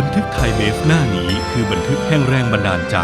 บันทึกไทยเบฟหน้านี้คือบันทึกแห่งแรงบันดาลใจ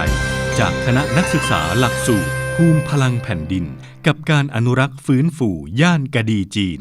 จากคณะนักศึกษาหลักสูตรภูมิพลังแผ่นดิน กับการอนุรักษ์ฟื้นฟูย่านกะดีจีน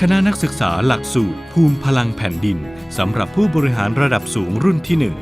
คณะนักศึกษาหลักสูตรภูมิพลังแผ่นดินสำหรับผู้บริหารระดับสูงรุ่นที่หนึ่ง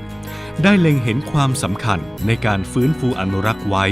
ได้เล็งเห็นความสำคัญในการฟื้นฟูอนุรักษ์ไว้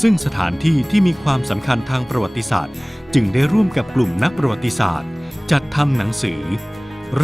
ซึ่งสถานที่ที่มีความสำคัญทางประวัติศาสตร์ จึงได้ร่วมกับกลุ่มนักประวัติศาสตร์ จัดทำหนังสือ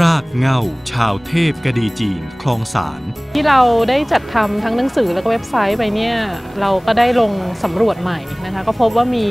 รากเหง้าชาวเทพกดีจีนคลองสาร ที่เราได้จัดทำทั้งหนังสือแล้วก็เว็บไซต์ไปเนี่ยเราก็ได้ลงสำรวจใหม่นะคะก็พบว่ามี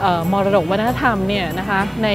เอ่อมรดกวัฒนธรรมเนี่ยนะคะใน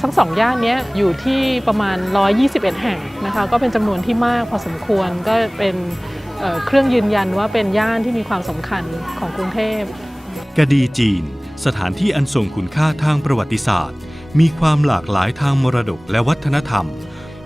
ทั้งสองย่านเนี้ยอยู่ที่ประมาณ 121 แห่งนะคะก็เป็นจำนวนที่มากพอสมควรก็เป็นเอ่อเครื่องยืนยันว่าเป็นย่านที่มีความสำคัญของกรุงเทพ กดีจีน สถานที่อันทรงคุณค่าทางประวัติศาสตร์ มีความหลากหลายทางมรดกและวัฒนธรรม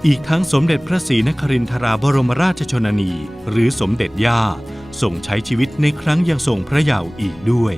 อีกทั้งสมเด็จพระศรีนครินทราบรมราชชนนี หรือสมเด็จย่าทรงใช้ชีวิตในครั้งยังทรงพระเยาว์อีกด้วย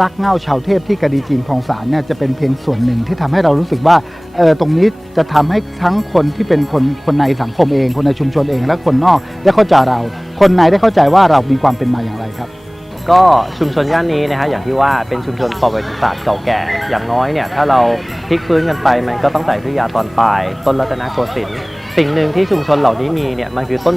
รักเงาชาวเทพที่กดีจีนคลองสารเนี่ยจะเป็นเพียงส่วนหนึ่งที่ทำให้เรารู้สึกว่าเออตรงนี้จะทำให้ทั้งคนที่เป็นคนคนในสังคมเอง คนในชุมชนเองและคนนอกได้เข้าใจเรา คนในได้เข้าใจว่าเรามีความเป็นมาอย่างไรครับ ก็ชุมชนย่านนี้นะฮะอย่างที่ว่าเป็นชุมชนประวัติศาสตร์เก่าแก่ อย่างน้อยเนี่ยถ้าเราพลิกฟื้นกันไปมันก็ตั้งแต่อยุยาตอนปลาย ต้นรัตนโกสินทร์สิ่งหนึ่งที่ชุมชนเหล่านี้มีเนี่ยมันคือต้น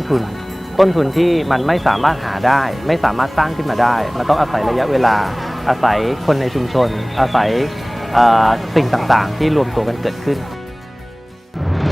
ทุน ต้นทุนที่มันไม่สามารถหาได้ ไม่สามารถสร้างขึ้นมาได้ มันต้องอาศัยระยะเวลา อาศัยคนในชุมชน อาศัยสิ่งต่างๆ ที่รวมตัวกันเกิดขึ้น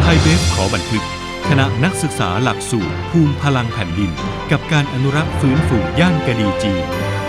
ไทยเบฟขอบันทึก คณะนักศึกษาหลักสูตรภูมิพลังแผ่นดิน กับการอนุรักษ์ฟื้นฟูย่านกะดีจี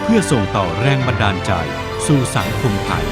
เพื่อส่งต่อแรงบันดาลใจ สู่สังคมไทย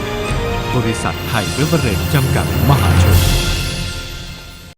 บริษัทไทยเบเวอเรจจำกัดมหาชน